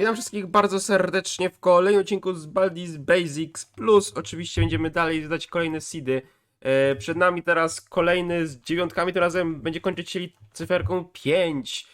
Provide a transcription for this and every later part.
Witam wszystkich bardzo serdecznie w kolejnym odcinku z Baldi's Basics Plus. Oczywiście będziemy dalej dodać kolejne seedy. E, przed nami teraz kolejny z dziewiątkami, to razem będzie kończyć się cyferką 5.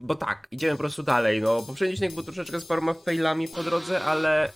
Bo tak, idziemy po prostu dalej. No, poprzedni odcinek był troszeczkę z paroma failami po drodze, ale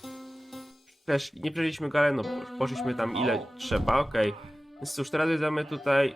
też nie przeżyliśmy go, ale no, poszliśmy tam ile trzeba, okej. Więc cóż, teraz jedziemy tutaj,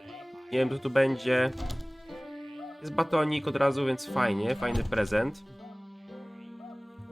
nie wiem co tu będzie. Jest batonik od razu, więc fajnie, fajny prezent.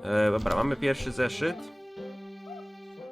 E, dobra, mamy pierwszy zeszyt.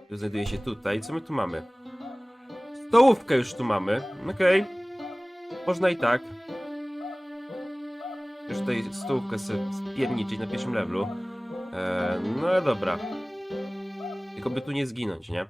Który znajduje się tutaj. Co my tu mamy? Stołówkę już tu mamy. Okej. Można i tak. Już tutaj stołówkę sobie spierniczyć na pierwszym levelu. E, no dobra. Tylko by tu nie zginąć, nie?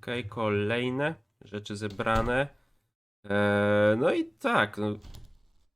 Okej, kolejne rzeczy zebrane. E, no i tak, no,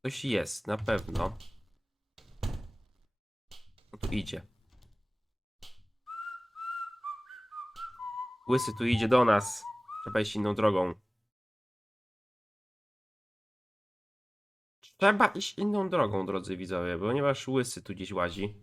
coś jest, na pewno. Tu idzie. Łysy tu idzie do nas. Trzeba iść inną drogą. Trzeba iść inną drogą, drodzy widzowie, ponieważ łysy tu gdzieś łazi.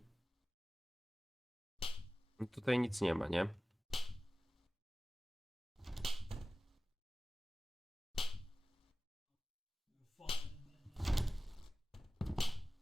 No Tutaj nic nie ma, nie?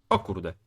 O kurde.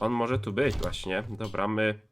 On może tu być właśnie. Dobra, my...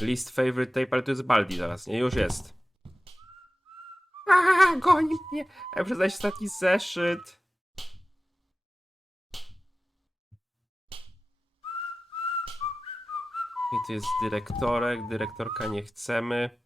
List favorite tape, ale to jest Baldi zaraz, nie? Już jest. Aaa, goni mnie! Ja muszę znaleźć ostatni zeszyt. I tu jest dyrektorek, dyrektorka nie chcemy.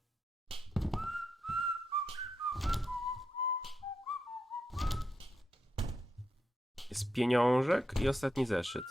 Pieniążek i ostatni zeszyt.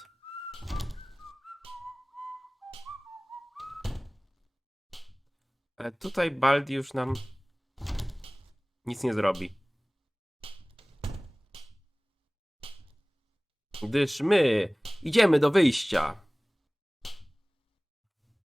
Ale tutaj Baldi już nam nic nie zrobi. Gdyż my idziemy do wyjścia.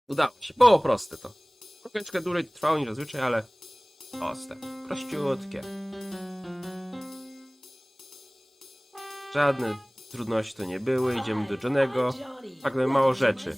Udało się. Było proste to. Troszeczkę dłużej trwało niż zazwyczaj, ale proste. Prościutkie. Żadne trudności to nie były. Idziemy do Johnego. Tak, mamy mało rzeczy.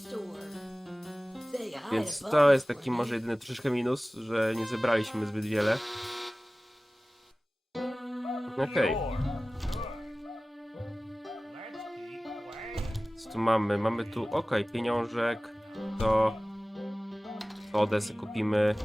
Więc to jest taki może jedyny troszeczkę minus, że nie zebraliśmy zbyt wiele. Okej. Co tu mamy? Mamy tu, okej, pieniążek, to wodę sobie kupimy.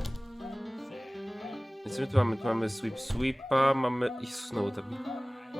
Więc my tu mamy, tu mamy sweep sweepa, mamy... I znowu to...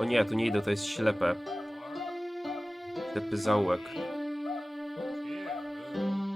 O nie, tu nie idę, to jest ślepe. Ślepy zaułek.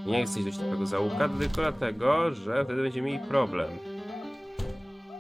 Nie chcę iść do ślepego zaułka, tylko dlatego, że wtedy będziemy mieli problem.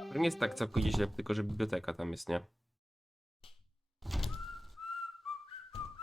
Który nie jest tak całkowicie ślepy, tylko że biblioteka tam jest, nie?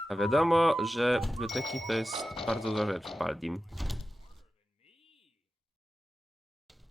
A wiadomo, że biblioteki to jest bardzo zła rzecz w Baldim.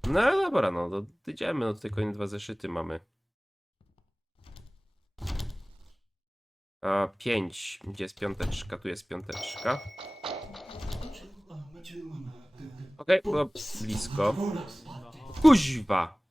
No dobra, no to idziemy, no tutaj kolejne dwa zeszyty mamy. A, pięć. Gdzie jest piąteczka? Tu jest piąteczka. Okej, było blisko. Kuźwa!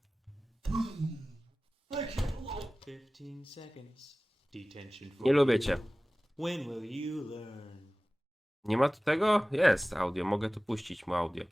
15 seconds. Detention for Nie lubię cię. Nie ma tu tego? Jest audio, mogę tu puścić mu audio.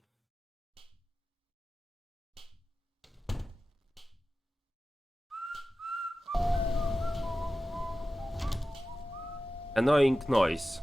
Annoying noise.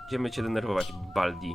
Będziemy cię denerwować, Baldi.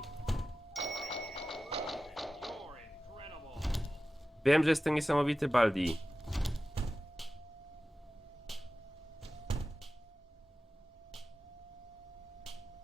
Wiem, że jestem niesamowity, Baldi.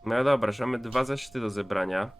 No dobra, że mamy dwa zeszyty do zebrania.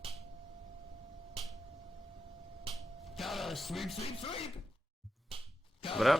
Dobra.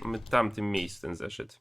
Mamy tamtym miejscu ten zeszyt.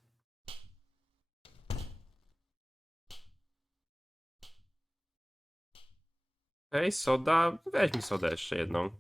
Okej, soda. Weź mi sodę jeszcze jedną.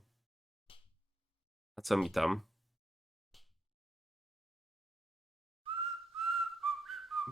A co mi tam?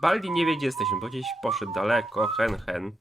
Baldi nie wie, gdzie jesteśmy, bo gdzieś poszedł daleko, hen, hen.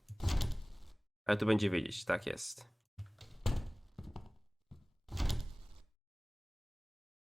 Ale tu będzie wiedzieć, tak jest.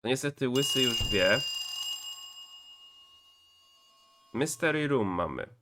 No niestety Łysy już wie. Mystery Room mamy.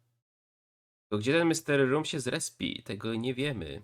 Gdzie ten Mystery Room się zrespi? Tego nie wiemy.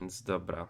Więc dobra.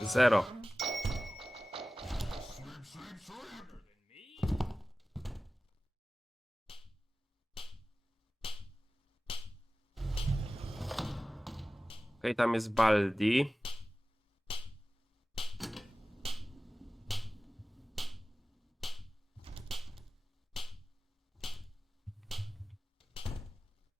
Zero. Okej, tam jest Baldi.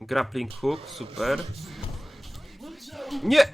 Grappling hook, super. Nie!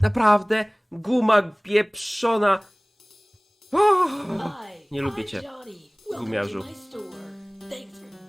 Naprawdę? Guma pieprzona. Oh! Nie lubię cię, gumiarzu.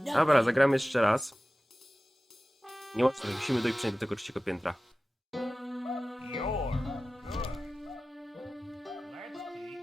Dobra, zagramy jeszcze raz. Nie łatwo, musimy dojść przynajmniej do tego trzeciego piętra.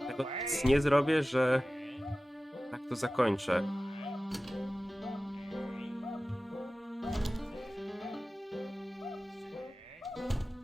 Tego nic nie zrobię, że tak to zakończę.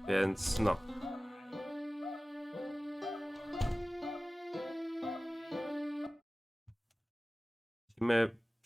Więc no.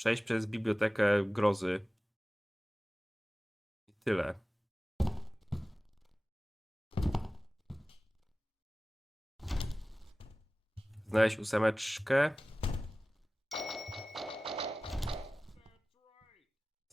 Przejść przez bibliotekę grozy. I tyle. Znaleźć ósemeczkę.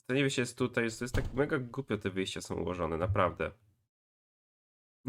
Nie wyjście jest tutaj, to jest tak mega głupio te wyjścia są ułożone, naprawdę.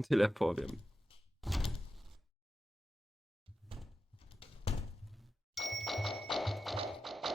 Tyle powiem.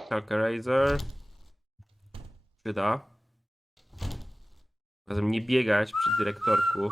Talk Eraser. Przyda. Razem nie biegać przy dyrektorku.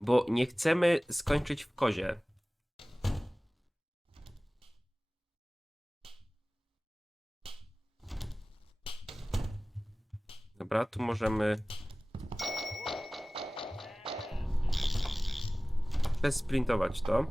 Bo nie chcemy skończyć w kozie. Dobra, tu możemy sprintować to.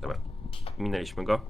Dobra, minęliśmy go.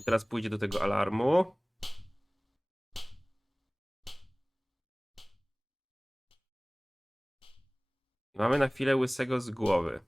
I teraz pójdzie do tego alarmu. Mamy na chwilę łysego z głowy.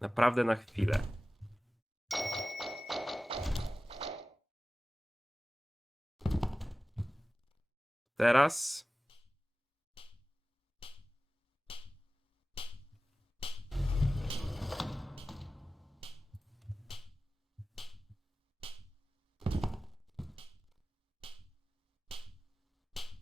Naprawdę na chwilę. Teraz.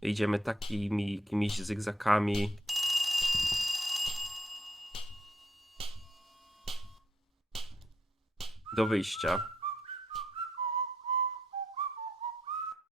Idziemy takimi jakimiś zygzakami. Do wyjścia.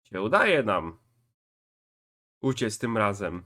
Się udaje nam uciec tym razem.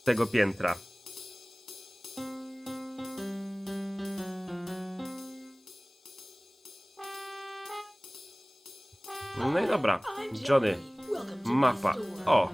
Z tego piętra. No i dobra, Johnny, mapa. O,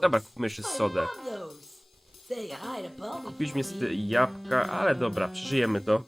dobra, kupmy jeszcze sodę. Kupiliśmy jabłka, ale dobra, przeżyjemy to.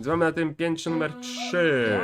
Mamy na tym piętrze numer 3.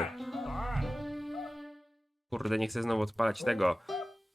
Kurde, nie chcę znowu odpalać tego.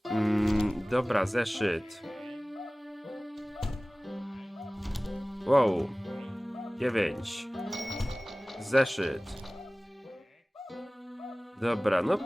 Mm, dobra, zeszyt. Wow. 9. Zeszyt. Dobra, no.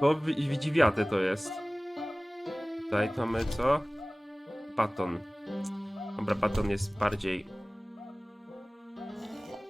To wi- widziwiate to jest. Tutaj mamy co? Baton. Dobra, baton jest bardziej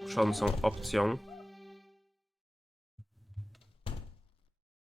kuszącą opcją.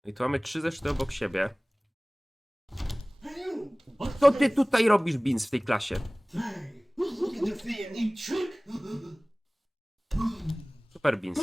I tu mamy trzy zeszyty obok siebie. Co ty tutaj robisz, Beans, w tej klasie? Super, Beans.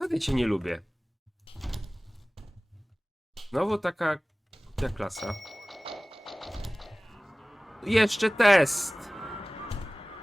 Nawet cię nie lubię. Znowu taka... ta klasa. Jeszcze test!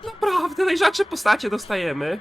Naprawdę, najrzadsze postacie dostajemy.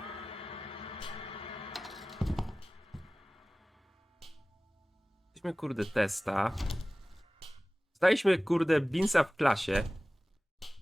Weźmy kurde testa. Zdaliśmy kurde Binsa w klasie.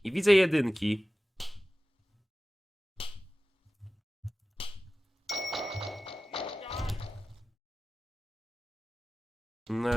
I widzę jedynki.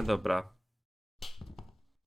Dobra.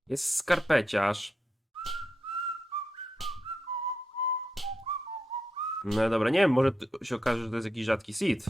Jest skarpeciarz. No dobra, nie wiem, może się okaże, że to jest jakiś rzadki seed.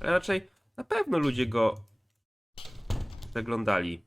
Ale raczej na pewno ludzie go zaglądali.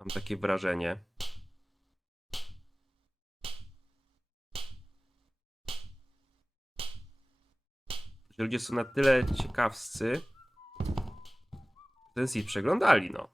Mam takie wrażenie. Że ludzie są na tyle ciekawscy, że ten seed przeglądali, no.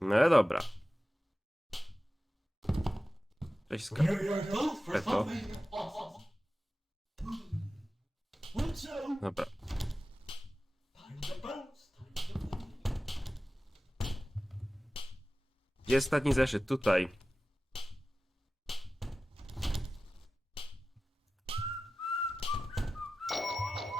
No ale dobra. Cześć, Ska. Here your health for Eto. something. What's up? Dobra. Gdzie jest ostatni zeszyt? Tutaj.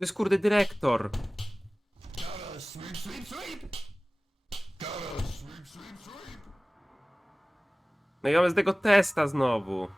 To jest kurde dyrektor. No i mamy z tego testa znowu.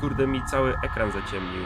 Kurde mi cały ekran zaciemnił.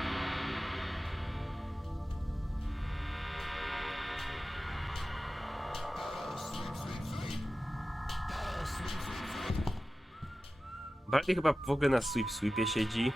Bardziej chyba w ogóle na sweep sweepie siedzi.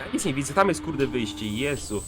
Ja nic nie widzę, tam jest kurde wyjście, Jezu.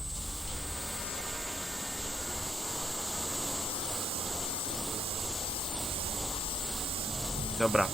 Dobra,